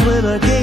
with a game.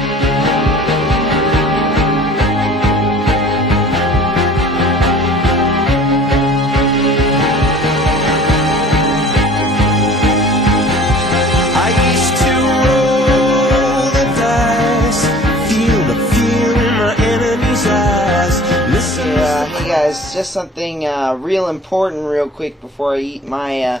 Hey guys, just something uh, real important, real quick before I eat my uh,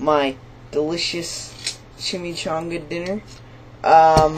my delicious chimichanga dinner. Um,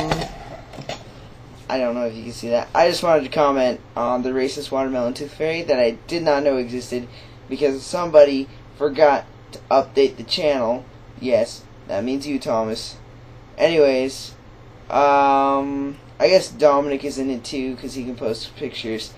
I don't know if you can see that. I just wanted to comment on the racist watermelon tooth fairy that I did not know existed because somebody forgot to update the channel. Yes, that means you, Thomas. Anyways, um, I guess Dominic is in it too because he can post pictures.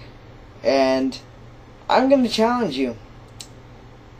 And I'm going to challenge you.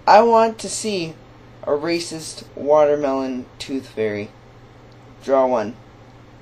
I want to see a racist watermelon tooth fairy. Draw one.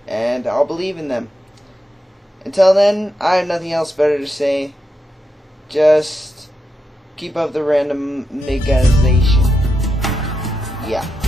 And I'll believe in them. Until then, I have nothing else better to say. Just keep up the random randomization. Yeah.